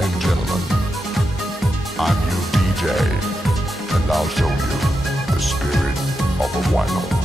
And gentlemen, I'm your DJ, and I'll show you the spirit of a vinyl.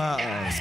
miles.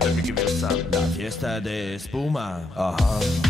Let me give you some, la fiesta de espuma. Ajá. Uh -huh.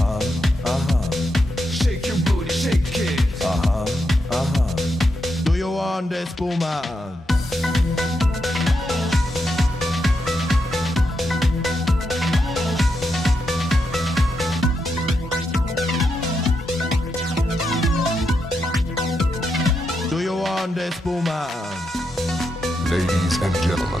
and gentlemen,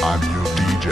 I'm your DJ,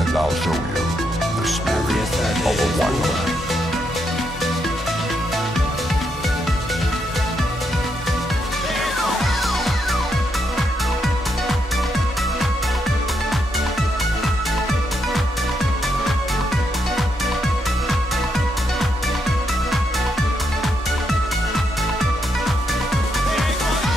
and I'll show you.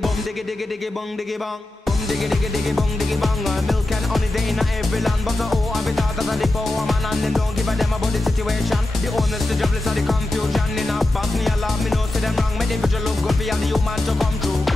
diggy bong, diggy diggy diggy bong, diggy bong. Bong diggy diggy diggy bong, diggy bong. Uh, milk and honey day in every land, but uh, oh, every thought that I did for man and them don't give a damn about the situation. The owners, the jobless, are the confusion. Enough, pass me a love, me no see them wrong. Me the picture look good for the human to come true.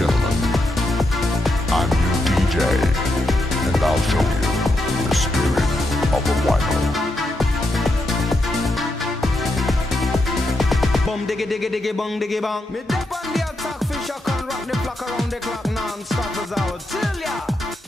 gentlemen, I'm your DJ, and I'll show you the spirit of a vinyl. Boom diggy diggy diggy bong diggy bong. Me dip on the attack, fish I can rock the clock around the clock non-stop as I will tell ya.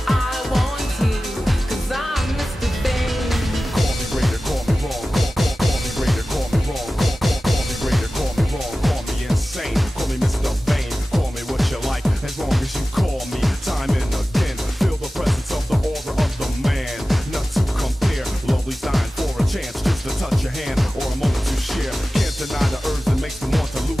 to the urge and makes them want to lose.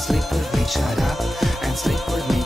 Sleep with me. Shut up and sleep with me,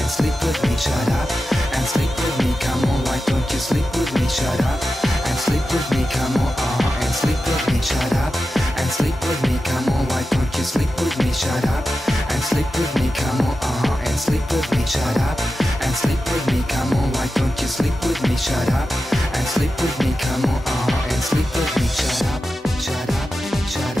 and sleep with me, come on, and sleep with me, shut up, shut up, shut up.